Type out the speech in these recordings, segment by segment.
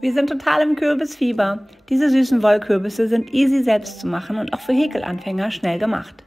Wir sind total im Kürbisfieber. Diese süßen Wollkürbisse sind easy selbst zu machen und auch für Häkelanfänger schnell gemacht.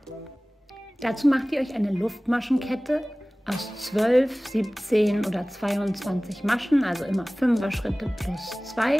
Dazu macht ihr euch eine Luftmaschenkette aus 12, 17 oder 22 Maschen, also immer 5er Schritte plus 2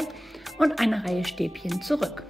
und eine Reihe Stäbchen zurück.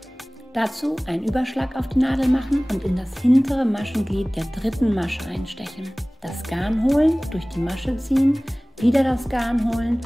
Dazu einen Überschlag auf die Nadel machen und in das hintere Maschenglied der dritten Masche einstechen. Das Garn holen, durch die Masche ziehen, wieder das Garn holen,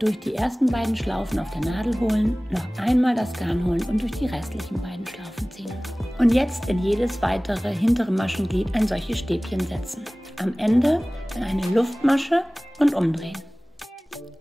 durch die ersten beiden Schlaufen auf der Nadel holen, noch einmal das Garn holen und durch die restlichen beiden Schlaufen ziehen. Und jetzt in jedes weitere hintere Maschenglied ein solches Stäbchen setzen. Am Ende dann eine Luftmasche und umdrehen.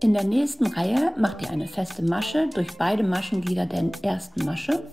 In der nächsten Reihe macht ihr eine feste Masche durch beide Maschenglieder der ersten Masche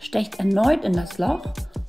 stecht erneut in das Loch,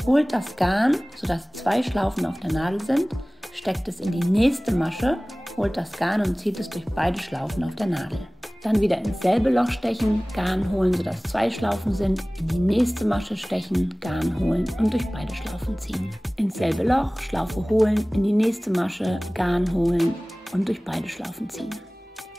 holt das Garn, sodass zwei Schlaufen auf der Nadel sind, steckt es in die nächste Masche, holt das Garn und zieht es durch beide Schlaufen auf der Nadel. Dann wieder ins selbe Loch stechen, Garn holen, sodass zwei Schlaufen sind, in die nächste Masche stechen, Garn holen und durch beide Schlaufen ziehen. Ins selbe Loch, Schlaufe holen, in die nächste Masche, Garn holen und durch beide Schlaufen ziehen.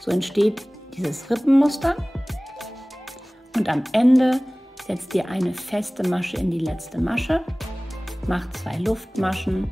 So entsteht dieses Rippenmuster und am Ende setzt ihr eine feste Masche in die letzte Masche, macht zwei Luftmaschen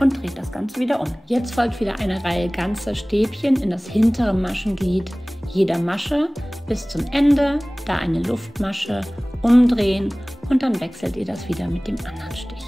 und dreht das Ganze wieder um. Jetzt folgt wieder eine Reihe ganzer Stäbchen in das hintere Maschenglied jeder Masche bis zum Ende, da eine Luftmasche, umdrehen und dann wechselt ihr das wieder mit dem anderen Stich.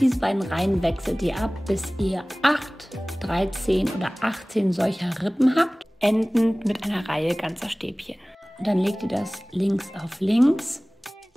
Diese beiden Reihen wechselt ihr ab, bis ihr 8, 13 oder 18 solcher Rippen habt, endend mit einer Reihe ganzer Stäbchen. Und dann legt ihr das links auf links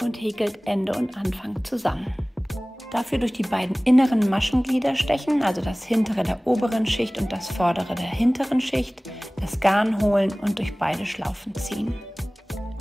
und häkelt Ende und Anfang zusammen. Dafür durch die beiden inneren Maschenglieder stechen, also das hintere der oberen Schicht und das vordere der hinteren Schicht, das Garn holen und durch beide Schlaufen ziehen.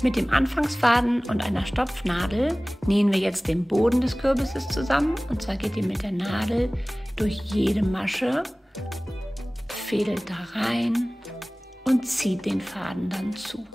Mit dem Anfangsfaden und einer Stopfnadel nähen wir jetzt den Boden des Kürbisses zusammen und zwar geht ihr mit der Nadel durch jede Masche, fädelt da rein und zieht den Faden dann zu.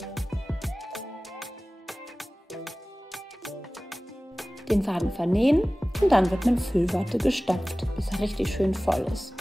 den Faden vernähen und dann wird mit Füllwatte gestopft, bis er richtig schön voll ist.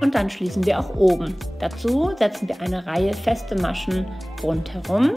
Und dann schließen wir auch oben. Dazu setzen wir eine Reihe feste Maschen rundherum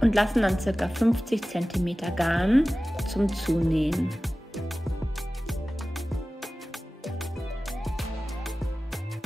und lassen dann ca. 50 cm Garn zum Zunähen.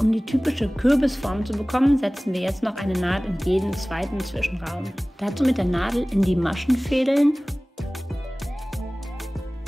Um die typische Kürbisform zu bekommen, setzen wir jetzt noch eine Naht in jeden zweiten Zwischenraum. Dazu mit der Nadel in die Maschen fädeln,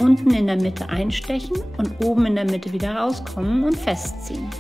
unten in der Mitte einstechen und oben in der Mitte wieder rauskommen und festziehen.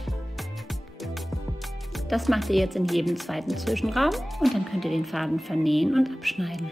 Das macht ihr jetzt in jedem zweiten Zwischenraum und dann könnt ihr den Faden vernähen und abschneiden.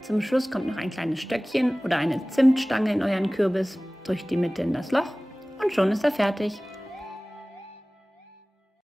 Zum Schluss kommt noch ein kleines Stöckchen oder eine Zimtstange in euren Kürbis durch die Mitte in das Loch und schon ist er fertig.